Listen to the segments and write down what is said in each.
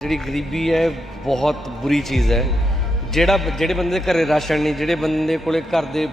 ਜਿਹੜੀ ਗਰੀਬੀ ਹੈ, ਬਹੁਤ ਬੁਰੀ ਚੀਜ਼ ਹੈ। ਜਿਹੜਾ ਜਿਹੜੇ ਬੰਦੇ ਦੇ ਘਰੇ ਰਾਸ਼ਨ ਨਹੀਂ, ਜਿਹੜੇ ਬੰਦੇ ਕੋਲੇ ਘਰ ਦੇ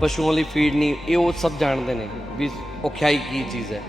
ਪਸ਼ੂਆਂ ਲਈ ਫੀਡ ਨਹੀਂ, ਇਹ ਉਹ ਸਭ ਜਾਣਦੇ ਨੇ ਵੀ ਔਖਿਆਈ ਕੀ ਚੀਜ਼ ਹੈ।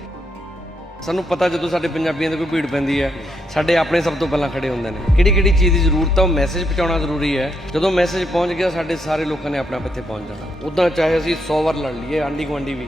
ਸਾਨੂੰ ਪਤਾ ਜਦੋਂ ਸਾਡੇ ਪੰਜਾਬੀਆਂ ਦੇ ਕੋਈ ਭੀੜ ਪੈਂਦੀ ਹੈ, ਸਾਡੇ ਆਪਣੇ ਸਭ ਤੋਂ ਪਹਿਲਾਂ ਖੜੇ ਹੁੰਦੇ ਨੇ। ਕਿਹੜੀ ਕਿਹੜੀ ਚੀਜ਼ ਦੀ ਜ਼ਰੂਰਤ ਹੈ, ਉਹ ਮੈਸੇਜ ਪਹੁੰਚਾਉਣਾ ਜ਼ਰੂਰੀ ਹੈ। ਜਦੋਂ ਮੈਸੇਜ ਪਹੁੰਚ ਗਿਆ, ਸਾਡੇ ਸਾਰੇ ਲੋਕਾਂ ਨੇ ਆਪਣਾ ਇੱਥੇ ਪਹੁੰਚ ਜਾਣਾ। ਉਦਾਂ ਚਾਹੇ ਅਸੀਂ 100 ਵਾਰ ਲੜ ਲਈਏ ਆਂਢੀ ਗੁਆਂਢੀ ਵੀ।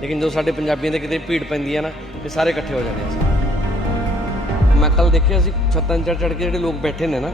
ਲੇਕਿਨ ਜਦੋਂ ਸਾਡੇ ਪੰਜਾਬੀਆਂ ਦੇ ਕਿਤੇ ਭੀੜ ਪੈਂਦੀ ਹੈ ਨਾ ਤੇ ਸਾਰੇ ਇਕੱਠੇ ਹੋ ਜਾਂਦੇ ਆ। ਮੈਂ ਕੱਲ ਦੇਖਿਆ ਸੀ ਛੱਤਾਂ ਚੜ ਚੜ ਕੇ ਜਿਹੜੇ ਲੋਕ ਬੈਠੇ ਨੇ ਨਾ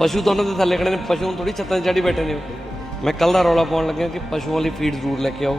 ਪਸ਼ੂ ਤਾਂ ਉਹਨਾਂ ਦੇ ਥੱਲੇ ਖੜੇ ਨੇ ਪਸ਼ੂ ਥੋੜੀ ਛੱਤਾਂ 'ਚ ਚੜ੍ਹ ਹੀ ਬੈਠੇ ਨੇ। ਮੈਂ ਕੱਲ ਦਾ ਰੌਲਾ ਪਾਉਣ ਲੱਗਿਆ ਕਿ ਪਸ਼ੂਆਂ ਲਈ ਫੀਡ ਜ਼ਰੂਰ ਲੈ ਕੇ ਆਓ।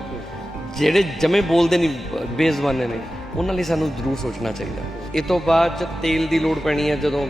ਜਿਹੜੇ ਜਮੇ ਬੋਲਦੇ ਨਹੀਂ ਬੇਜ਼ਬਾਨੇ ਨੇ ਉਹਨਾਂ ਲਈ ਸਾਨੂੰ ਜ਼ਰੂਰ ਸੋਚਣਾ ਚਾਹੀਦਾ। ਇਹ ਤੋਂ ਬਾਅਦ ਚ ਤੇਲ ਦੀ ਲੋੜ ਪੈਣੀ ਹੈ ਜਦੋਂ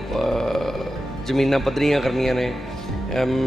ਜ਼ਮੀਨਾਂ ਪੱਧਰੀਆਂ ਕਰਨੀਆਂ ਨੇ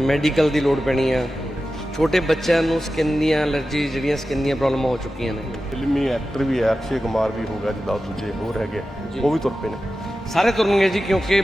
ਮੈਡੀਕਲ ਦੀ ਲੋੜ ਪੈਣੀ ਹੈ ਛੋਟੇ ਬੱਚਿਆਂ ਨੂੰ ਸਕਿਨ ਦੀਆਂ ਐਲਰਜੀ ਜਿਹੜੀਆਂ ਸਕਿਨ ਦੀਆਂ ਪ੍ਰੋਬਲਮਾਂ ਹੋ ਚੁੱਕੀਆਂ ਨੇ। ਫਿਲਮੀ ਐਕਟਰ ਵੀ ਹੈ ਅਕਸ਼ੇ ਕੁਮਾਰ ਵੀ ਹੋ ਗਿਆ ਜਿੱਦਾਂ ਦੂਜੇ ਹੋਰ ਹੈਗੇ ਉਹ ਵੀ ਤੁਰ ਪਏ ਨੇ। ਸਾਰੇ ਤੁਰਨਗੇ ਜੀ, ਕਿਉਂਕਿ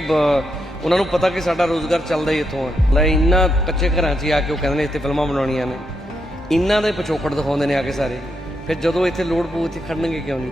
ਉਹਨਾਂ ਨੂੰ ਪਤਾ ਕਿ ਸਾਡਾ ਰੋਜ਼ਗਾਰ ਚੱਲਦਾ ਹੀ ਇੱਥੋਂ ਹੈ ਲੈ, ਇੰਨਾ ਕੱਚੇ ਘਰਾਂ 'ਚ ਹੀ ਆ ਕੇ ਉਹ ਕਹਿੰਦੇ ਨੇ, ਇੱਥੇ ਫਿਲਮਾਂ ਬਣਾਉਣੀਆਂ ਨੇ। ਇਹਨਾਂ ਦੇ ਪਿਛੋਕੜ ਦਿਖਾਉਂਦੇ ਨੇ ਆ ਕੇ ਸਾਰੇ। ਫਿਰ ਜਦੋਂ ਇੱਥੇ ਲੋੜ ਪਊ, ਇੱਥੇ ਖੜਨਗੇ ਕਿਉਂ ਨਹੀਂ?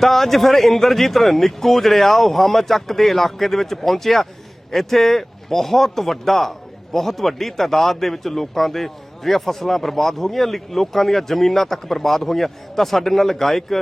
ਤਾਂ ਅੱਜ ਫਿਰ ਇੰਦਰਜੀਤ ਨਿੱਕੂ ਜਿਹੜੇ ਆ, ਉਹ ਹਮ ਚੱਕ ਦੇ ਇਲਾਕੇ ਦੇ ਵਿੱਚ ਪਹੁੰਚਿਆ ਇੱਥੇ ਬਹੁਤ ਵੱਡਾ ਬਹੁਤ ਵੱਡੀ ਤਾਦਾਦ ਦੇ ਵਿੱਚ ਲੋਕਾਂ ਦੇ ਜਿਹੜੀਆਂ ਫਸਲਾਂ ਬਰਬਾਦ ਹੋ ਗਈਆਂ ਲਿ- ਲੋਕਾਂ ਦੀਆਂ ਜ਼ਮੀਨਾਂ ਤੱਕ ਬਰਬਾਦ ਹੋ ਗਈਆਂ। ਤਾਂ ਸਾਡੇ ਨਾਲ ਗਾਇਕ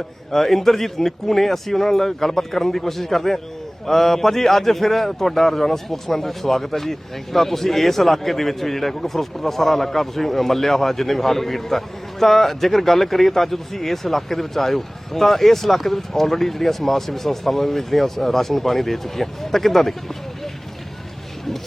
ਇੰਦਰਜੀਤ ਨਿੱਕੂ ਨੇ ਅਸੀਂ ਉਹਨਾਂ ਨਾਲ ਗੱਲਬਾਤ ਕਰਨ ਦੀ ਕੋਸ਼ਿਸ਼ ਕਰਦੇ ਹਾਂ। ਅ, ਭਾਜੀ ਅੱਜ ਫਿਰ ਤੁਹਾਡਾ ਰੋਜ਼ਾਨਾ ਸਪੋਕਸਮੈਨ ਦੇ ਵਿੱਚ ਸਵਾਗਤ ਹੈ ਜੀ। ਤਾਂ ਤੁਸੀਂ ਇਸ ਇਲਾਕੇ ਦੇ ਵਿੱਚ ਵੀ ਜਿਹੜਾ ਕਿਉਂਕਿ ਫਿਰੋਜ਼ਪੁਰ ਦਾ ਸਾਰਾ ਇਲਾਕਾ ਤੁਸੀਂ ਮੱਲਿਆ ਹੋਇਆ ਜਿੰਨੇ ਵੀ ਹੜ੍ਹ ਪੀੜਤ ਹੈ ਤਾਂ ਜੇਕਰ ਗੱਲ ਕਰੀਏ ਤਾਂ ਅੱਜ ਤੁਸੀਂ ਇਸ ਇਲਾਕੇ ਦੇ ਵਿੱਚ ਆਏ ਹੋ। ਤਾਂ ਇਸ ਇਲਾਕੇ ਦੇ ਵਿੱਚ ਆਲਰੇਡੀ ਜਿਹੜੀਆਂ ਸਮਾਜ ਸੇਵੀ ਸੰਸਥਾਵਾਂ ਵੀ ਜਿਹੜੀਆਂ ਅ, ਰਾਸ਼ਨ ਪਾਣੀ ਦੇ ਚੁੱਕੀਆਂ। ਤਾਂ ਕਿੱਦਾਂ ਦੇ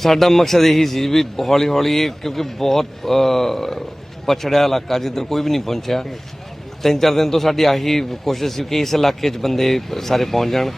ਸਾਡਾ ਮਕਸਦ ਇਹੀ ਸੀ ਵੀ ਹੌਲੀ ਹੌਲੀ ਇਹ, ਕਿਉਂਕਿ ਬਹੁਤ ਪਛੜਿਆ ਇਲਾਕਾ, ਜਿੱਧਰ ਕੋਈ ਵੀ ਨਹੀਂ ਪਹੁੰਚਿਆ। ਤਿੰਨ ਚਾਰ ਦਿਨ ਤੋਂ ਸਾਡੀ ਆਹੀ ਕੋਸ਼ਿਸ਼ ਸੀ ਕਿ ਇਸ ਇਲਾਕੇ 'ਚ ਬੰਦੇ ਸਾਰੇ ਪਹੁੰਚ ਜਾਣ।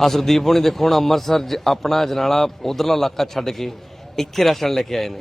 ਆ ਸੁਖਦੀਪ ਹੋਣੀ ਦੇਖੋ ਹੁਣ ਅੰਮ੍ਰਿਤਸਰ ਜ- ਆਪਣਾ ਜਨਾਲਾ ਉਧਰਲਾ ਇਲਾਕਾ ਛੱਡ ਕੇ ਇੱਥੇ ਰਾਸ਼ਨ ਲੈ ਕੇ ਆਏ ਨੇ।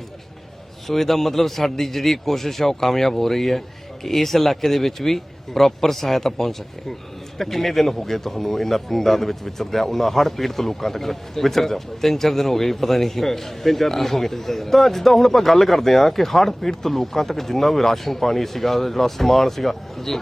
ਸੋ ਇਹਦਾ ਮਤਲਬ ਸਾਡੀ ਜਿਹੜੀ ਕੋਸ਼ਿਸ਼ ਆ ਉਹ ਕਾਮਯਾਬ ਹੋ ਰਹੀ ਹੈ ਕਿ ਇਸ ਇਲਾਕੇ ਦੇ ਵਿੱਚ ਵੀ ਪ੍ਰੋਪਰ ਸਹਾਇਤਾ ਪਹੁੰਚ ਸਕੇ। ਤਾਂ ਕਿੰਨੇ ਦਿਨ ਹੋ ਗਏ ਤੁਹਾਨੂੰ ਇਹਨਾਂ ਪਿੰਡਾਂ ਦੇ ਵਿੱਚ ਵਿਚਰਦਿਆਂ? ਉਹਨਾਂ ਹੜ੍ਹ ਪੀੜਤ ਲੋਕਾਂ ਤੱਕ ਵਿਚਰਦਿਆਂ? ਤਿੰਨ ਚਾਰ ਦਿਨ ਹੋ ਗਏ ਪਤਾ ਨਹੀਂ। ਤਿੰਨ ਚਾਰ ਦਿਨ ਹੋ ਗਏ। ਤਾਂ ਜਿੱਦਾਂ ਹੁਣ ਆਪਾਂ ਗੱਲ ਕਰਦੇ ਹਾਂ ਕਿ ਹੜ੍ਹ ਪੀੜਤ ਲੋਕਾਂ ਤੱਕ ਜਿੰਨਾ ਵੀ ਰਾਸ਼ਨ ਪਾਣੀ ਸੀਗਾ ਜਿਹੜਾ ਸਮਾਨ ਸੀਗਾ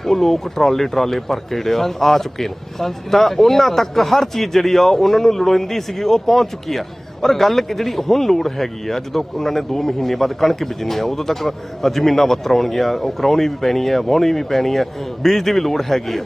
ਉਹ ਲੋਕ ਟਰਾਲੇ ਟਰਾਲੇ ਭਰ ਕੇ ਜਿਹੜੇ ਆ ਆ ਚੁੱਕੇ ਨੇ। ਤਾਂ ਉਹਨਾਂ ਤੱਕ ਹਰ ਚੀਜ਼ ਜਿਹੜੀ ਆ ਉਹਨਾਂ ਨੂੰ ਲੋੜੀਂਦੀ ਸੀਗੀ ਉਹ ਪਹੁੰਚ ਚੁੱਕੀ ਆ। ਪਰ ਗੱਲ ਕਿ ਜਿਹੜੀ ਹੁਣ ਲੋੜ ਹੈਗੀ ਆ ਜਦੋਂ ਉਹਨਾਂ ਨੇ 2 ਮਹੀਨੇ ਬਾਅਦ ਕਣਕ ਬੀਜਣੀ ਆ ਉਦੋਂ ਤੱਕ ਜ਼ਮੀਨਾਂ ਵੱਤਰ ਆਉਣਗੀਆਂ ਉਹ ਕਰਾਉਣੀ ਵੀ ਪੈਣੀ ਹੈ ਵਾਹਣੀ ਵੀ ਪੈਣੀ ਹੈ। ਬੀਜ ਦੀ ਵੀ ਲੋੜ ਹੈਗੀ ਆ।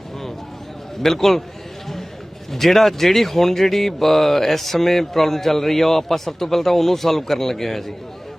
ਬਿਲਕੁਲ। ਜਿਹੜਾ ਜਿਹੜੀ ਹੁਣ ਜਿਹੜੀ ਇਸ ਸਮੇਂ ਪ੍ਰੋਬਲਮ ਚੱਲ ਰਹੀ ਆ ਉਹ ਆਪਾਂ ਸਭ ਤੋਂ ਪਹਿਲਾਂ ਤਾਂ ਉਹਨੂੰ ਸੋਲਵ ਕਰਨ ਲੱਗੇ ਹੋਏ ਆ ਜੀ।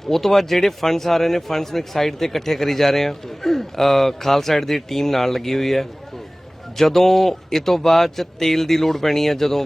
ਉਹ ਤੋਂ ਬਾਅਦ ਜਿਹੜੇ ਫੰਡਸ ਆ ਰਹੇ ਨੇ ਫੰਡਸ ਨੂੰ ਇੱਕ ਸਾਈਡ ਤੇ ਇਕੱਠੇ ਕਰੀ ਜਾ ਰਹੇ ਆ ਅ, ਖਾਲ ਸਾਈਡ ਦੀ ਟੀਮ ਨਾਲ ਲੱਗੀ ਹੋਈ ਹੈ। ਜਦੋਂ ਇਹ ਤੋਂ ਬਾਅਦ ਚ ਤੇਲ ਦੀ ਲੋੜ ਪੈਣੀ ਆ ਜਦੋਂ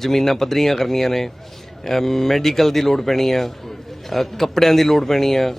ਜ਼ਮੀਨਾਂ ਪੱਧਰੀਆਂ ਕਰਨੀਆਂ ਨੇ ਮੈਡੀਕਲ ਦੀ ਲੋੜ ਪੈਣੀ ਆ ਕੱਪੜਿਆਂ ਦੀ ਲੋੜ ਪੈਣੀ ਆ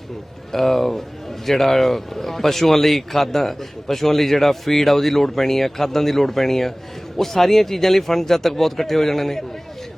ਜਿਹੜਾ ਪਸ਼ੂਆਂ ਲਈ ਖਾਦਾਂ ਪਸ਼ੂਆਂ ਲਈ ਜਿਹੜਾ ਫੀਡ ਆ ਉਹਦੀ ਲੋੜ ਪੈਣੀ ਆ ਖਾਦਾਂ ਦੀ ਲੋੜ ਪੈਣੀ ਆ। ਉਹ ਸਾਰੀਆਂ ਚੀਜ਼ਾਂ ਲਈ ਫੰਡ ਜਦ ਤੱਕ ਬਹੁਤ ਇਕੱਠੇ ਹੋ ਜਾਣੇ ਨੇ।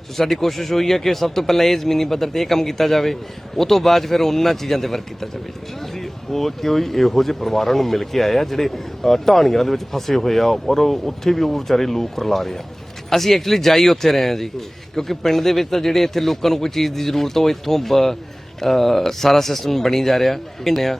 ਸੋ ਸਾਡੀ ਕੋਸ਼ਿਸ਼ ਹੋਈ ਹੈ ਕਿ ਸਭ ਤੋਂ ਪਹਿਲਾਂ ਇਹ ਜ਼ਮੀਨੀ ਪੱਧਰ ਤੇ ਇਹ ਕੰਮ ਕੀਤਾ ਜਾਵੇ। ਉਹ ਤੋਂ ਬਾਅਦ ਫਿਰ ਉਹਨਾਂ ਚੀਜ਼ਾਂ ਤੇ ਵਰਕ ਕੀਤਾ ਜਾਵੇ। ਜੀ ਉਹ ਕੋਈ ਇਹੋ ਜਿਹੇ ਪਰਿਵਾਰਾਂ ਨੂੰ ਮਿਲ ਕੇ ਆਏ ਆ ਜਿਹੜੇ ਢਾਣੀਆਂ ਦੇ ਵਿੱਚ ਫਸੇ ਹੋਏ ਆ ਔਰ ਉੱਥੇ ਵੀ ਉਹ ਵਿਚਾਰੇ ਲੋਕ ਰਲਾ ਰਹੇ ਆ। ਅਸੀਂ ਐਕਚੁਅਲੀ ਜਾਈ ਉੱਥੇ ਰਹੇ ਹਾਂ ਜੀ ਕਿਉਂਕਿ ਪਿੰਡ ਦੇ ਵਿੱਚ ਤਾਂ ਜਿਹੜੇ ਇੱਥੇ ਲੋਕਾਂ ਨੂੰ ਕੋਈ ਚੀਜ਼ ਦੀ ਜ਼ਰੂਰਤ ਹੋ ਇੱਥੋਂ ਸਾਰਾ ਸਿਸਟਮ ਬਣੀ ਜਾ ਰਿਹਾ। ਕਿੰਨੇ ਆ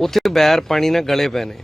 ਉੱਥੇ ਬੈਰ ਪਾਣੀ ਨਾਲ ਗਲੇ ਪਏ ਨੇ।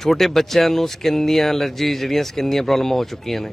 ਛੋਟੇ ਬੱਚਿਆਂ ਨੂੰ ਸਕਿਨ ਦੀਆਂ ਐਲਰਜੀ ਜਿਹੜੀਆਂ ਸਕਿਨ ਦੀਆਂ ਪ੍ਰੋਬਲਮਾਂ ਹੋ ਚੁੱਕੀਆਂ ਨੇ।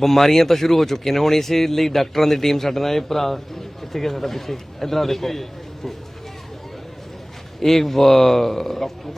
ਬਿਮਾਰੀਆਂ ਤਾਂ ਸ਼ੁਰੂ ਹੋ ਚੁੱਕੀਆਂ ਨੇ। ਹੁਣ ਇਸੇ ਲਈ ਡਾਕਟਰਾਂ ਦੀ ਟੀਮ ਸਾਡੇ ਨਾਲ ਇਹ ਭਰਾ ਕਿੱਥੇ ਗਿਆ ਸਾਡਾ ਪਿੱਛੇ? ਇਧਰ ਆ ਦੇਖੋ। ਇਹ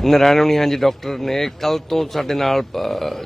ਨਾਰਾਇਣ ਹੁਣੀ ਹਾਂਜੀ ਡਾਕਟਰ ਨੇ ਕੱਲ ਤੋਂ ਸਾਡੇ ਨਾਲ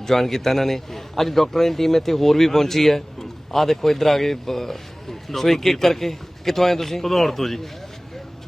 ਜੁਆਇਨ ਕੀਤਾ ਇਹਨਾਂ ਨੇ। ਅੱਜ ਡਾਕਟਰਾਂ ਦੀ ਟੀਮ ਇੱਥੇ ਹੋਰ ਵੀ ਪਹੁੰਚੀ ਹੈ। ਆਹ ਦੇਖੋ ਇੱਧਰ ਆ ਗਏ ਸੋ ਇੱਕ ਇੱਕ ਕਰਕੇ। ਕਿੱਥੋਂ ਆਏ ਤੁਸੀਂ? ਭਦੌੜ ਤੋਂ ਜੀ।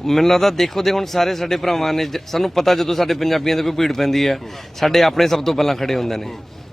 ਮੈਨੂੰ ਲੱਗਦਾ ਦੇਖੋ ਦੇ ਹੁਣ ਸਾਰੇ ਸਾਡੇ ਭਰਾਵਾਂ ਨੇ ਜ- ਸਾਨੂੰ ਪਤਾ ਜਦੋਂ ਸਾਡੇ ਪੰਜਾਬੀਆਂ ਦੇ ਕੋਈ ਭੀੜ ਪੈਂਦੀ ਹੈ ਸਾਡੇ ਆਪਣੇ ਸਭ ਤੋਂ ਪਹਿਲਾਂ ਖੜੇ ਹੁੰਦੇ ਨੇ।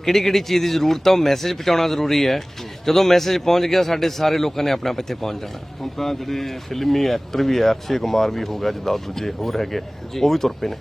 ਕਿਹੜੀ ਕਿਹੜੀ ਚੀਜ਼ ਦੀ ਜ਼ਰੂਰਤ ਹੈ ਉਹ ਮੈਸੇਜ ਪਹੁੰਚਾਉਣਾ ਜ਼ਰੂਰੀ ਹੈ। ਜਦੋਂ ਮੈਸੇਜ ਪਹੁੰਚ ਗਿਆ ਸਾਡੇ ਸਾਰੇ ਲੋਕਾਂ ਨੇ ਆਪਣਾ ਇੱਥੇ ਪਹੁੰਚ ਜਾਣਾ। ਹੁਣ ਤਾਂ ਜਿਹੜੇ ਫਿਲਮੀ ਐਕਟਰ ਵੀ ਹੈ ਅਕਸ਼ੇ ਕੁਮਾਰ ਵੀ ਹੋ ਗਿਆ ਜਿੱਦਾਂ ਦੂਜੇ ਹੋਰ ਹੈਗੇ ਉਹ ਵੀ ਤੁਰ ਪਏ ਨੇ।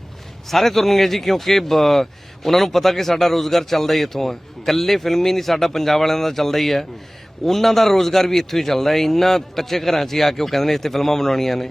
ਸਾਰੇ ਤੁਰਨਗੇ ਜੀ ਕਿਉਂਕਿ ਬ- ਉਹਨਾਂ ਨੂੰ ਪਤਾ ਕਿ ਸਾਡਾ ਰੋਜ਼ਗਾਰ ਚੱਲਦਾ ਹੀ ਇੱਥੋਂ ਹੈ ਕੱਲੇ ਫਿਲਮੀ ਨਹੀਂ ਸਾਡਾ ਪੰਜਾਬ ਵਾਲਿਆਂ ਦਾ ਚੱਲਦਾ ਹੀ ਹੈ। ਉਹਨਾਂ ਦਾ ਰੋਜ਼ਗਾਰ ਵੀ ਇੱਥੋਂ ਹੀ ਚੱਲਦਾ ਹੈ। ਇੰਨਾ ਕੱਚੇ ਘਰਾਂ 'ਚ ਹੀ ਆ ਕੇ ਉਹ ਕਹਿੰਦੇ ਨੇ ਇੱਥੇ ਫਿਲਮਾਂ ਬਣਾਉਣੀਆਂ ਨੇ।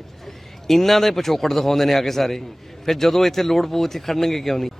ਇਹਨਾਂ ਦੇ ਪਿਛੋਕੜ ਦਿਖਾਉਂਦੇ ਨੇ ਆ ਕੇ ਸਾਰੇ। ਫਿਰ ਜਦੋਂ ਇੱਥੇ ਲੋੜ ਪਊ ਇੱਥੇ ਖੜਨਗੇ ਕਿਉਂ ਨਹੀਂ?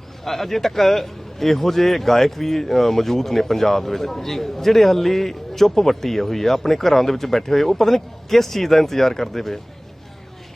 ਅਜੇ ਤੱਕ ਇਹੋ ਜਿਹੇ ਗਾਇਕ ਵੀ ਮੌਜੂਦ ਨੇ ਪੰਜਾਬ ਦੇ ਵਿੱਚ। ਜਿਹੜੇ ਹਾਲੀ ਚੁੱਪ ਵੱਟੀ ਹੋਈ ਆ ਆਪਣੇ ਘਰਾਂ ਦੇ ਵਿੱਚ ਬੈਠੇ ਹੋਏ ਉਹ ਪਤਾ ਨਹੀਂ ਕਿਸ ਚੀਜ਼ ਦਾ ਇੰਤਜ਼ਾਰ ਕਰਦੇ ਪਏ?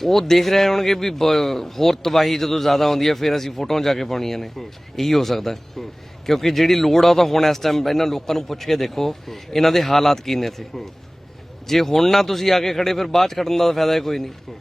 ਉਹ ਦੇਖ ਰਹੇ ਹੋਣਗੇ ਵੀ ਹੋਰ ਤਬਾਹੀ ਜਦੋਂ ਜ਼ਿਆਦਾ ਆਉਂਦੀ ਹੈ ਫਿਰ ਅਸੀਂ ਫੋਟੋਆਂ ਜਾ ਕੇ ਪਾਉਣੀਆਂ ਨੇ। ਇਹੀ ਹੋ ਸਕਦਾ। ਕਿਉਂਕਿ ਜਿਹੜੀ ਲੋੜ ਆ ਤਾਂ ਹੁਣ ਇਸ ਟਾਈਮ ਇਹਨਾਂ ਲੋਕਾਂ ਨੂੰ ਪੁੱਛ ਕੇ ਦੇਖੋ ਇਹਨਾਂ ਦੇ ਹਾਲਾਤ ਕੀ ਨੇ ਇੱਥੇ। ਜੇ ਹੁਣ ਨਾ ਤੁਸੀਂ ਆ ਕੇ ਖੜੇ ਫਿਰ ਬਾਅਦ ਚ ਖੜਨ ਦਾ ਫਾਇਦਾ ਹੀ ਕੋਈ ਨਹੀਂ।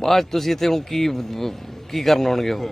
ਬਾਅਦ 'ਚ ਤੁਸੀਂ ਇੱਥੇ ਹੁਣ ਕੀ ਕੀ ਕਰਨ ਆਉਣਗੇ ਉਹ?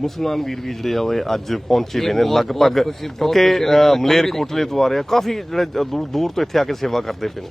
ਮੁਸਲਮਾਨ ਵੀਰ ਵੀ ਜਿਹੜੇ ਆ ਉਹ ਅੱਜ ਪਹੁੰਚੇ ਹੋਏ ਨੇ ਲਗਭਗ ਕਿਉਂਕਿ। ਅ, ਮਲੇਰਕੋਟਲੇ ਤੋਂ ਆ ਰਹੇ ਆ। ਕਾਫੀ ਜਿਹੜੇ ਦੂਰ ਦੂਰ ਤੋਂ ਇੱਥੇ ਆ ਕੇ ਸੇਵਾ ਕਰਦੇ ਪਏ ਨੇ।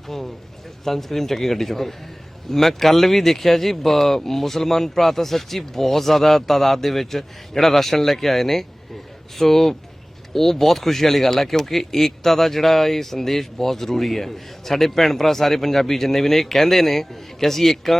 ਸਨਸਕ੍ਰੀਨ ਚੱਕੀ ਗੱਡੀ ਚੋਂ। ਮੈਂ ਕੱਲ ਵੀ ਦੇਖਿਆ ਜੀ ਮੁਸਲਮਾਨ ਭਰਾ ਤਾਂ ਸੱਚੀ ਬਹੁਤ ਜ਼ਿਆਦਾ ਤਾਦਾਦ ਦੇ ਵਿੱਚ ਜਿਹੜਾ ਰਾਸ਼ਨ ਲੈ ਕੇ ਆਏ ਨੇ। ਸੋ ਉਹ ਬਹੁਤ ਖੁਸ਼ੀ ਵਾਲੀ ਗੱਲ ਹੈ ਕਿਉਂਕਿ ਏਕਤਾ ਦਾ ਜਿਹੜਾ ਇਹ ਸੰਦੇਸ਼ ਬਹੁਤ ਜ਼ਰੂਰੀ ਹੈ। ਸਾਡੇ ਭੈਣ ਭਰਾ ਸਾਰੇ ਪੰਜਾਬੀ ਜਿੰਨੇ ਵੀ ਨੇ ਇਹ ਕਹਿੰਦੇ ਨੇ ਕਿ ਅਸੀਂ ਇੱਕ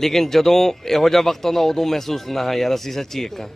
ਲੇਕਿਨ ਜਦੋਂ ਇਹੋ ਜਿਹਾ ਵਕਤ ਆਉਂਦਾ ਉਦੋਂ ਮਹਿਸੂਸ ਨਾ ਯਾਰ ਅਸੀਂ ਸੱਚੀ ਇੱਕ ਹਾਂ।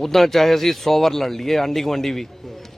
ਉਦਾਂ ਚਾਹੇ ਅਸੀਂ 100 ਵਾਰ ਲੜ ਲਈਏ ਆਂਢੀ ਗੁਆਂਢੀ ਵੀ।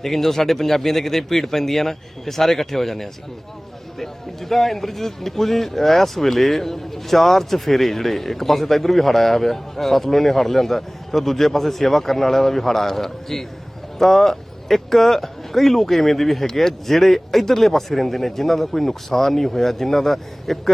ਲੇਕਿਨ ਜਦੋਂ ਸਾਡੇ ਪੰਜਾਬੀਆਂ ਦੇ ਕਿਤੇ ਭੀੜ ਪੈਂਦੀ ਹੈ ਨਾ ਫਿਰ ਸਾਰੇ ਇਕੱਠੇ ਹੋ ਜਾਂਦੇ ਹਾਂ ਅਸੀਂ। ਜਿੱਦਾਂ ਇੰਦਰਜੀਤ ਨਿੱਕੂ ਜੀ ਇਸ ਵੇਲੇ ਚਾਰ ਚਫੇਰੇ ਜਿਹੜੇ ਇੱਕ ਪਾਸੇ ਤਾਂ ਇਧਰ ਵੀ ਹੜ ਆਇਆ ਹੋਇਆ ਸਤਲੁਜ ਨੇ ਹੜ ਲਿਆਂਦਾ ਤੇ ਦੂਜੇ ਪਾਸੇ ਸੇਵਾ ਕਰਨ ਵਾਲਿਆਂ ਦਾ ਵੀ ਹੜ ਆਇਆ ਹੋਇਆ। ਜੀ। ਤਾਂ ਇੱਕ ਕਈ ਲੋਕ ਐਵੇਂ ਦੇ ਵੀ ਹੈਗੇ ਆ ਜਿਹੜੇ ਇਧਰਲੇ ਪਾਸੇ ਰਹਿੰਦੇ ਨੇ ਜਿਨ੍ਹਾਂ ਦਾ ਕੋਈ ਨੁਕਸਾਨ ਨਹੀਂ ਹੋਇਆ ਜਿਨ੍ਹਾਂ ਦਾ ਇੱਕ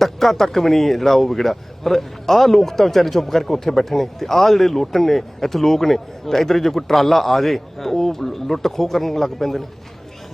ਟੱਕਾ ਤੱਕ ਵੀ ਨਹੀਂ ਜਿਹੜਾ ਉਹ ਵਿਗੜਿਆ। ਪਰ ਆਹ ਲੋਕ ਤਾਂ ਵਿਚਾਰੇ ਚੁੱਪ ਕਰਕੇ ਉੱਥੇ ਬੈਠੇ ਨੇ ਤੇ ਆਹ ਜਿਹੜੇ ਲੋਟਣ ਨੇ ਇੱਥੇ ਲੋਕ ਨੇ ਤਾਂ ਇਧਰ ਜੇ ਕੋਈ ਟਰਾਲਾ ਆ ਜੇ ਤਾਂ ਉਹ ਲੁੱਟ ਖੋਹ ਕਰਨ ਲੱਗ ਪੈਂਦੇ ਨੇ।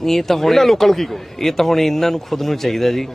ਨਹੀਂ ਇਹ ਤਾਂ ਹੁਣ ਇਹਨਾਂ ਲੋਕਾਂ ਨੂੰ ਕੀ ਕਹੋ ਇਹ ਤਾਂ ਹੁਣ ਇਹਨਾਂ ਨੂੰ ਖੁਦ ਨੂੰ ਚਾਹੀਦਾ ਜੀ।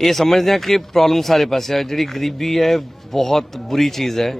ਇਹ ਸਮਝਦੇ ਆ ਕਿ ਪ੍ਰੋਬਲਮ ਸਾਰੇ ਪਾਸੇ ਆ। ਜਿਹੜੀ ਗਰੀਬੀ ਹੈ ਬਹੁਤ ਬੁਰੀ ਚੀਜ਼ ਹੈ।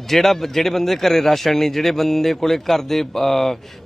ਜਿਹੜਾ ਜਿਹੜੇ ਬੰਦੇ ਦੇ ਘਰੇ ਰਾਸ਼ਨ ਨਹੀਂ, ਜਿਹੜੇ ਬੰਦੇ ਕੋਲੇ ਘਰ ਦੇ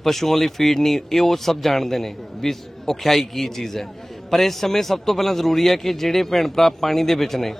ਪਸ਼ੂਆਂ ਲਈ ਫੀਡ ਨਹੀਂ, ਇਹ ਉਹ ਸਭ ਜਾਣਦੇ ਨੇ ਵੀ ਔਖਿਆਈ ਕੀ ਚੀਜ਼ ਹੈ। ਪਰ ਇਸ ਸਮੇਂ ਸਭ ਤੋਂ ਪਹਿਲਾਂ ਜ਼ਰੂਰੀ ਹੈ ਕਿ ਜਿਹੜੇ ਭੈਣ ਭਰਾ ਪਾਣੀ ਦੇ ਵਿੱਚ ਨੇ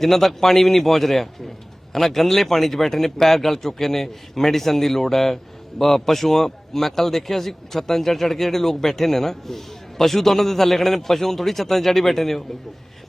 ਜਿਨ੍ਹਾਂ ਤੱਕ ਪਾਣੀ ਵੀ ਨਹੀਂ ਪਹੁੰਚ ਰਿਹਾ, ਹਨਾ ਗੰਦਲੇ ਪਾਣੀ 'ਚ ਬੈਠੇ ਨੇ, ਪੈਰ ਗਲ ਚੁੱਕੇ ਨੇ ਮੈਡੀਸਨ ਦੀ ਲੋੜ ਹੈ ਪਸ਼ੂਆਂ, ਮੈਂ ਕੱਲ ਦੇਖਿਆ ਸੀ ਛੱਤਾਂ ਚੜ ਚੜ ਕੇ ਜਿਹੜੇ ਲੋਕ ਬੈਠੇ ਨੇ ਨਾ, ਪਸ਼ੂ ਤਾਂ ਉਹਨਾਂ ਦੇ ਥੱਲੇ ਖੜੇ ਨੇ, ਪਸ਼ੂ ਥੋੜੀ ਛੱਤਾਂ ਚੜੀ ਬੈਠੇ ਨੇ ਉਹ।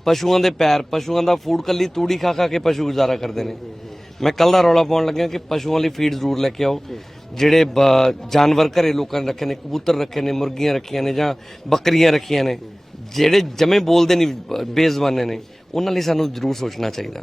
ਪਸ਼ੂਆਂ ਦੇ ਪੈਰ, ਪਸ਼ੂਆਂ ਦਾ ਫੂਡ ਕੱਲੀ ਤੂੜੀ ਖਾ ਖਾ ਕੇ ਪਸ਼ੂ ਗੁਜ਼ਾਰਾ ਕਰਦੇ ਨੇ। ਮੈਂ ਕੱਲ ਦਾ ਰੌਲਾ ਪਾਉਣ ਲੱਗਿਆ ਕਿ ਪਸ਼ੂਆਂ ਲਈ ਫੀਡ ਜ਼ਰੂਰ ਲੈ ਕੇ ਆਓ। ਜਿਹੜੇ ਜਾਨਵਰ ਘਰੇ ਲੋਕਾਂ ਨੇ ਰੱਖੇ ਨੇ ਕਬੂਤਰ ਰੱਖੇ ਨੇ ਮੁਰਗੀਆਂ ਰੱਖੀਆਂ ਨੇ ਜਾਂ ਬੱਕਰੀਆਂ ਰੱਖੀਆਂ ਨੇ ਜਿਹੜੇ ਜਮੇ ਬੋਲਦੇ ਨਹੀਂ ਬੇਜ਼ਬਾਨੇ ਨੇ ਉਹਨਾਂ ਲਈ ਸਾਨੂੰ ਜ਼ਰੂਰ ਸੋਚਣਾ ਚਾਹੀਦਾ।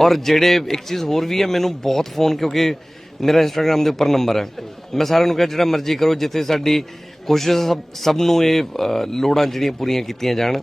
ਔਰ ਜਿਹੜੇ ਇੱਕ ਚੀਜ਼ ਹੋਰ ਵੀ ਹੈ ਮੈਨੂੰ ਬਹੁਤ ਫੋਨ ਕਿਉਂਕਿ ਮੇਰਾ ਇੰਸਟਾਗ੍ਰam ਦੇ ਉੱਪਰ ਨੰਬਰ ਹੈ। ਮੈਂ ਸਾਰਿਆਂ ਨੂੰ ਕਿਹਾ ਜਿਹੜਾ ਮਰਜ਼ੀ ਕਰੋ ਜਿੱਥੇ ਸਾਡੀ ਕੋਸ਼ਿਸ਼ ਸਭ ਸਭ ਨੂੰ ਇਹ ਲੋੜਾਂ ਜਿਹੜੀਆਂ ਪੂਰੀਆਂ ਕੀਤੀਆਂ ਜਾਣ।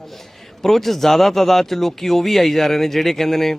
ਪਰ ਉਹ ਚ ਜ਼ਿਆਦਾ ਤਾਦਾਦ ਚ ਲੋਕੀ ਉਹ ਵੀ ਆਈ ਜਾ ਰਹੇ ਨੇ ਜਿਹੜੇ ਕਹਿੰਦੇ ਨੇ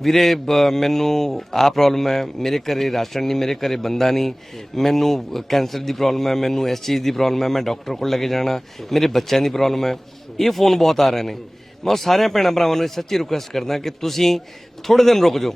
ਵੀਰੇ ਮੈਨੂੰ ਆਹ ਪ੍ਰੋਬਲਮ ਹੈ। ਮੇਰੇ ਘਰੇ ਰਾਸ਼ਨ ਨਹੀਂ ਮੇਰੇ ਘਰੇ ਬੰਦਾ ਨਹੀਂ। ਮੈਨੂੰ ਕੈਂਸਰ ਦੀ ਪ੍ਰੋਬਲਮ ਹੈ ਮੈਨੂੰ ਇਸ ਚੀਜ਼ ਦੀ ਪ੍ਰੋਬਲਮ ਹੈ ਮੈਂ ਡਾਕਟਰ ਕੋਲ ਲੈ ਕੇ ਜਾਣਾ। ਮੇਰੇ ਬੱਚਿਆਂ ਦੀ ਪ੍ਰੋਬਲਮ ਹੈ। ਇਹ ਫੋਨ ਬਹੁਤ ਆ ਰਹੇ ਨੇ। ਮੈਂ ਉਹ ਸਾਰਿਆਂ ਭੈਣਾਂ ਭਰਾਵਾਂ ਨੂੰ ਇਹ ਸੱਚੀ ਰਿਕੁਐਸਟ ਕਰਦਾ ਕਿ ਤੁਸੀਂ ਥੋੜੇ ਦਿਨ ਰੁਕ ਜਾਓ।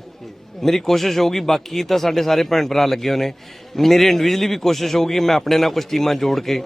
ਮੇਰੀ ਕੋਸ਼ਿਸ਼ ਹੋਊਗੀ ਬਾਕੀ ਤਾਂ ਸਾਡੇ ਸਾਰੇ ਭੈਣ ਭਰਾ ਲੱਗੇ ਹੋਏ ਨੇ। ਮੇਰੇ ਇੰਡੀਵਿਜੂਅਲੀ ਵੀ ਕੋਸ਼ਿਸ਼ ਹੋਊਗੀ ਮੈਂ ਆਪਣੇ ਨਾਲ ਕੁਝ ਟੀਮਾਂ ਜੋੜ ਕੇ।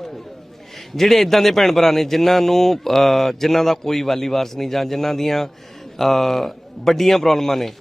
ਜਿਹੜੇ ਇਦਾਂ ਦੇ ਭੈਣ ਭਰਾ ਨੇ ਜਿਨ੍ਹਾਂ ਨੂੰ ਅਹ, ਜਿਨ੍ਹਾਂ ਦਾ ਕੋਈ ਵਾਲੀ ਵਾਰਸ ਨਹੀਂ ਜਾਂ ਜਿਨ੍ਹਾਂ ਦੀਆਂ ਵੱਡੀਆਂ ਪ੍ਰੋਬਲਮਾਂ ਨੇ।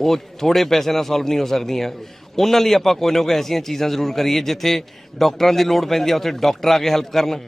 ਉਹ ਥੋੜੇ ਪੈਸੇ ਨਾਲ ਸੋਲਵ ਨਹੀਂ ਹੋ ਸਕਦੀਆਂ। ਉਹਨਾਂ ਲਈ ਆਪਾਂ ਕੋਈ ਨਾ ਕੋਈ ਐਸੀਆਂ ਚੀਜ਼ਾਂ ਜ਼ਰੂਰ ਕਰੀਏ ਜਿੱਥੇ ਡਾਕਟਰਾਂ ਦੀ ਲੋੜ ਪੈਂਦੀ ਆ ਉੱਥੇ ਡਾਕਟਰ ਆ ਕੇ ਹੈਲਪ ਕਰਨ।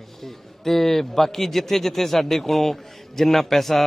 ਤੇ ਬਾਕੀ ਜਿੱਥੇ ਜਿੱਥੇ ਸਾਡੇ ਕੋਲੋਂ ਜਿੰਨਾ ਪੈਸਾ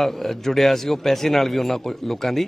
ਜੁੜਿਆ ਸੀ ਉਹ ਪੈਸੇ ਨਾਲ ਵੀ ਉਹਨਾਂ ਲੋਕਾਂ ਦੀ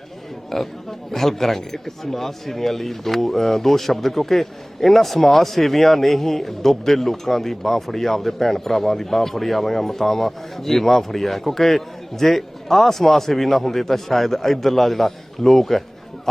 ਹੈਲਪ ਕਰਾਂਗੇ। ਇੱਕ ਸਮਾਜ ਸੇਵੀਆਂ ਲਈ ਦੋ ਦੋ ਸ਼ਬਦ ਕਿਉਂਕਿ ਇਹਨਾਂ ਸਮਾਜ ਸੇਵੀਆਂ ਨੇ ਹੀ ਡੁੱਬਦੇ ਲੋਕਾਂ ਦੀ ਬਾਹ ਫੜੀ ਆਪਦੇ ਭੈਣ ਭਰਾਵਾਂ ਦੀ ਬਾਹ ਫੜੀ ਆਵਾਂਗਾ ਮਤਾਵਾਂ ਦੀ ਬਾਹ ਫੜੀ ਆ। ਕਿਉਂਕਿ ਜੇ ਆਹ ਸਮਾਜ ਸੇਵੀ ਨਾ ਹੁੰਦੇ ਤਾਂ ਸ਼ਾਇਦ ਇਧਰਲਾ ਜਿਹੜਾ ਲੋਕ ਹੈ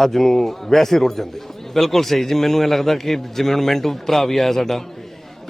ਅੱਜ ਨੂੰ ਵੈਸੇ ਰੁੜ ਜਾਂਦੇ। ਬਿਲਕੁਲ ਸਹੀ ਜੀ ਮੈਨੂੰ ਇਹ ਲੱਗਦਾ ਕਿ ਜਿਵੇਂ ਹੁਣ ਮੈਂਟੂ ਭਰਾ ਵੀ ਆਇਆ ਸਾਡਾ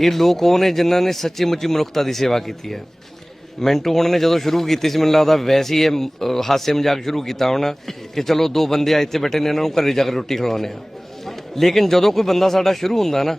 ਇਹ ਲੋਕ ਉਹ ਨੇ ਜਿਨ੍ਹਾਂ ਨੇ ਸੱਚੀ ਮੁੱਚੀ ਮਨੁੱਖਤਾ ਦੀ ਸੇਵਾ ਕੀਤੀ ਹੈ। ਮੈਂਟੂ ਹੁਣ ਨੇ ਜਦੋਂ ਸ਼ੁਰੂ ਕੀਤੀ ਸੀ ਮੈਨੂੰ ਲੱਗਦਾ ਵੈਸੇ ਹੀ ਇਹ ਅਹ, ਹਾਸੇ ਮਜ਼ਾਕ ਸ਼ੁਰੂ ਕੀਤਾ ਹੋਣਾ ਕਿ ਚਲੋ ਦੋ ਬੰਦੇ ਆ ਇੱਥੇ ਬੈਠੇ ਨੇ ਇਹਨਾਂ ਨੂੰ ਘਰੇ ਜਾ ਕੇ ਰੋਟੀ ਖਿਲਾਉਂਦੇ ਆ। ਲੇਕਿਨ ਜਦੋਂ ਕੋਈ ਬੰਦਾ ਸਾਡਾ ਸ਼ੁਰੂ ਹੁੰਦਾ ਨਾ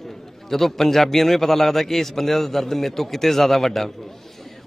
ਜਦੋਂ ਪੰਜਾਬੀਆਂ ਨੂੰ ਇਹ ਪਤਾ ਲੱਗਦਾ ਕਿ ਇਸ ਬੰਦੇ ਦਾ ਦਰਦ ਮੇਰੇ ਤੋਂ ਕਿਤੇ ਜ਼ਿਆਦਾ ਵੱਡਾ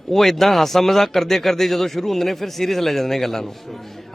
ਉਹ ਇਦਾਂ ਹਾਸਾ ਮਜ਼ਾਕ ਕਰਦੇ ਕਰਦੇ ਜਦੋਂ ਸ਼ੁਰੂ ਹੁੰਦੇ ਨੇ, ਫਿਰ ਸੀਰੀਅਸ ਲੈ ਜਾਂਦੇ ਨੇ ਗੱਲਾਂ ਨੂੰ।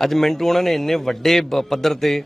ਅੱਜ ਮਿੰਟੂ ਉਹਨਾਂ ਨੇ ਇੰਨੇ ਵੱਡੇ ਬ- ਪੱਧਰ ਤੇ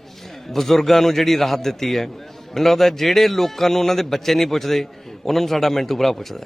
ਬਜ਼ੁਰਗਾਂ ਨੂੰ ਜਿਹੜੀ ਰਾਹਤ ਦਿੱਤੀ ਹੈ, ਮੈਨੂੰ ਲੱਗਦਾ ਜਿਹੜੇ ਲੋਕਾਂ ਨੂੰ ਉਹਨਾਂ ਦੇ ਬੱਚੇ ਨਹੀਂ ਪੁੱਛਦੇ, ਉਹਨਾਂ ਨੂੰ ਸਾਡਾ ਮਿੰਟੂ ਭਰਾ ਪੁੱਛਦਾ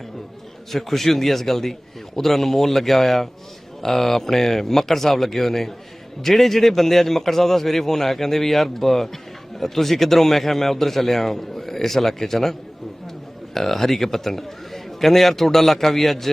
ਸੋ ਖੁਸ਼ੀ ਹੁੰਦੀ ਹੈ ਇਸ ਗੱਲ ਦੀ। ਉਧਰ ਅਨਮੋਲ ਲੱਗਿਆ ਹੋਇਆ ਆਪਣੇ ਮੱਕੜ ਸਾਹਿਬ ਲੱਗੇ ਹੋਏ ਨੇ। ਜਿਹੜੇ ਜਿਹੜੇ ਬੰਦੇ ਅੱਜ ਮੱਕੜ ਸਾਹਿਬ ਦਾ ਸਵੇਰੇ ਫੋਨ ਆਇਆ, ਕਹਿੰਦੇ ਵੀ ਯਾਰ, ਬ- ਤੁਸੀਂ ਕਿੱਧਰੋਂ? ਮੈਂ ਕਿਹਾ, ਮੈਂ ਉਧਰ ਚੱਲਿਆ ਇਸ ਇਲਾਕੇ 'ਚ ਨਾ ਹਰੀ ਕੇ ਪੱਤਣ। ਕਹਿੰਦੇ ਯਾਰ ਤੁਹਾਡਾ ਇਲਾਕਾ ਵੀ ਅੱਜ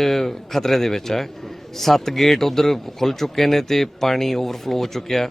ਖਤਰੇ ਦੇ ਵਿੱਚ ਹੈ। ਸੱਤ ਗੇਟ ਉਧਰ ਖੁੱਲ ਚੁੱਕੇ ਨੇ ਤੇ ਪਾਣੀ ਓਵਰਫਲੋ ਹੋ ਚੁੱਕਿਆ।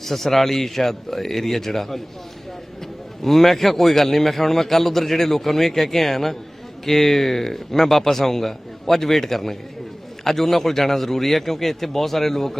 ਸਸਰਾਲੀ ਸ਼ਾਇਦ ਏਰੀਆ ਜਿਹੜਾ। ਮੈਂ ਕਿਹਾ ਕੋਈ ਗੱਲ ਨਹੀਂ, ਮੈਂ ਕਿਹਾ ਹੁਣ ਮੈਂ ਕੱਲ ਉਧਰ ਜਿਹੜੇ ਲੋਕਾਂ ਨੂੰ ਇਹ ਕਹਿ ਕੇ ਆਇਆ ਨਾ ਕਿ ਮੈਂ ਵਾਪਸ ਆਉਂਗਾ ਉਹ ਅੱਜ ਵੇਟ ਕਰਨਗੇ। ਅੱਜ ਉਹਨਾਂ ਕੋਲ ਜਾਣਾ ਜ਼ਰੂਰੀ ਹੈ ਕਿਉਂਕਿ ਇੱਥੇ ਬਹੁਤ ਸਾਰੇ ਲੋਕ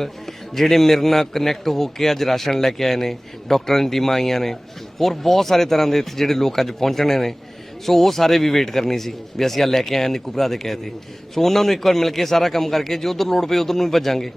ਜਿਹੜੇ ਮੇਰੇ ਨਾਲ ਕਨੈਕਟ ਹੋ ਕੇ ਅੱਜ ਰਾਸ਼ਨ ਲੈ ਕੇ ਆਏ ਨੇ, ਡਾਕਟਰਾਂ ਦੀ ਟੀਮਾਂ ਆਈਆਂ ਨੇ। ਹੋਰ ਬਹੁਤ ਸਾਰੇ ਤਰ੍ਹਾਂ ਦੇ ਇੱਥੇ ਜਿਹੜੇ ਲੋਕ ਅੱਜ ਪਹੁੰਚਣੇ ਨੇ। ਸੋ ਉਹ ਸਾਰੇ ਵੀ ਵੇਟ ਕਰਨੀ ਸੀ ਵੀ ਅਸੀਂ ਆ ਲੈ ਕੇ ਆਏ ਨਿੱਕੂ ਭਰਾ ਦੇ ਕਹੇ ਤੇ। ਸੋ ਉਹਨਾਂ ਨੂੰ ਇੱਕ ਵਾਰ ਮਿਲ ਕੇ ਸਾਰਾ ਕੰਮ ਕਰਕੇ, ਜੇ ਉਧਰ ਲੋੜ ਪਈ ਉਧਰ ਨੂੰ ਵੀ ਭੱਜਾਂਗੇ,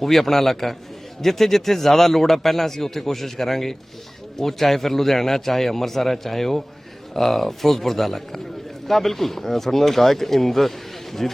ਉਹ ਵੀ ਆਪਣਾ ਇਲਾਕਾ ਜਿੱਥੇ ਜਿੱਥੇ ਜ਼ਿਆਦਾ ਲੋੜ ਆ, ਪਹਿਲਾਂ ਅਸੀਂ ਉੱਥੇ ਕੋਸ਼ਿਸ਼ ਕਰਾਂਗੇ, ਉਹ ਚਾਹੇ ਫਿਰ ਲੁਧਿਆਣਾ, ਚਾਹੇ ਅੰਮ੍ਰਿਤਸਰ ਹੈ, ਚਾਹੇ ਉਹ ਫਿਰੋਜ਼ਪੁਰ ਦਾ ਇਲਾਕਾ। ਤਾਂ ਬਿਲਕੁਲ ਸਾਡੇ ਨਾਲ ਗਾਇਕ ਇੰਦਰਜੀਤ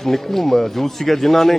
ਨਿੱਕੂ ਮੌਜੂਦ ਸੀਗਾ, ਜਿਨ੍ਹਾਂ ਨੇ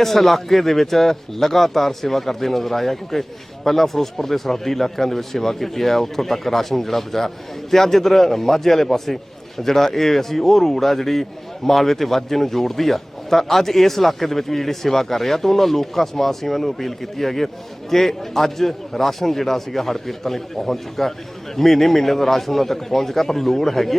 ਇਸ ਇਲਾਕੇ ਦੇ ਵਿੱਚ ਲਗਾਤਾਰ ਸੇਵਾ ਕਰਦੇ ਨਜ਼ਰ ਆਇਆ ਕਿਉਂਕਿ ਪਹਿਲਾਂ ਫਿਰੋਜ਼ਪੁਰ ਦੇ ਸਰਹੱਦੀ ਇਲਾਕਿਆਂ ਦੇ ਵਿੱਚ ਸੇਵਾ ਕੀਤੀ ਹੈ, ਉੱਥੋਂ ਤੱਕ ਰਾਸ਼ਨ ਜਿਹੜਾ ਪਹੁੰਚਾਇਆ ਤੇ ਅੱਜ ਇਧਰ ਮਾਝੇ ਵਾਲੇ ਪਾਸੇ ਜਿਹੜਾ ਇਹ ਅਸੀਂ ਉਹ ਰੋਡ ਆ, ਜਿਹੜੀ ਮਾਲਵੇ ਤੇ ਵਾਜੇ ਨੂੰ ਜੋੜਦੀ ਆ, ਤਾਂ ਅੱਜ ਇਸ ਇਲਾਕੇ ਦੇ ਵਿੱਚ ਵੀ ਜਿਹੜੀ ਸੇਵਾ ਕਰ ਰਿਹਾ ਤਾਂ ਉਹਨਾਂ ਲੋਕਾਂ, ਸਮਾਜ ਸੇਵਾ ਨੂੰ ਅਪੀਲ ਕੀਤੀ ਹੈਗੀ ਕਿ ਅੱਜ ਰਾਸ਼ਨ ਜਿਹੜਾ ਸੀਗਾ ਹੜ੍ਹ ਪੀੜਤਾਂ ਲਈ ਪਹੁੰਚ ਚੁੱਕਾ ਮਹੀਨੇ ਮਹੀਨੇ ਦਾ ਰਾਸ਼ਨ ਉਹਨਾਂ ਤੱਕ ਪਹੁੰਚ ਚੁੱਕਾ ਪਰ ਲੋੜ ਹੈਗੀ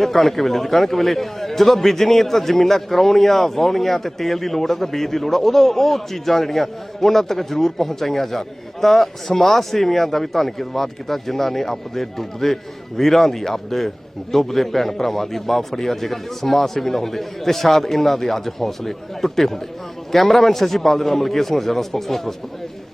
ਹੈ ਕਣਕ ਵੇਲੇ ਦੀ। ਕਣਕ ਵੇਲੇ ਜਦੋਂ ਬੀਜਣੀ ਹੈ ਤਾਂ ਜ਼ਮੀਨਾਂ ਕਰਾਉਣੀਆਂ ਵਾਉਣੀਆਂ ਤੇ ਤੇਲ ਦੀ ਲੋੜ ਹੈ ਤੇ ਬੀਜ ਦੀ ਲੋੜ ਹੈ। ਉਦੋਂ ਉਹ ਚੀਜ਼ਾਂ ਜਿਹੜੀਆਂ ਉਹਨਾਂ ਤੱਕ ਜ਼ਰੂਰ ਪਹੁੰਚਾਈਆਂ ਜਾਣ। ਤਾਂ ਸਮਾਜ ਸੇਵੀਆਂ ਦਾ ਵੀ ਧੰਨਵਾਦ ਕੀਤਾ, ਜਿਨ੍ਹਾਂ ਨੇ ਆਪਦੇ ਡੁੱਬਦੇ ਵੀਰਾਂ ਦੀ, ਆਪਦੇ ਡੁੱਬਦੇ ਭੈਣ ਭਰਾਵਾਂ ਦੀ ਬਾਹ ਫੜੀ ਆ, ਜੇਕਰ ਸਮਾਜ ਸੇਵੀ ਨਾ ਹੁੰਦੇ ਤੇ ਸ਼ਾਇਦ ਇਹਨਾਂ ਦੇ ਅੱਜ ਹੌਸਲੇ ਟੁੱਟੇ ਹੁੰਦੇ। ਕੈਮਰਾਮੈਨ ਸ਼ਸ਼ੀ ਪਾਲ ਦੇ ਨਾਲ ਮਲਕੀਤ ਸਿੰਘ, ਜਨਰਲ ਸਪੋਕਸਮੈਨ ਫਿਰੋਜ਼ਪੁਰ।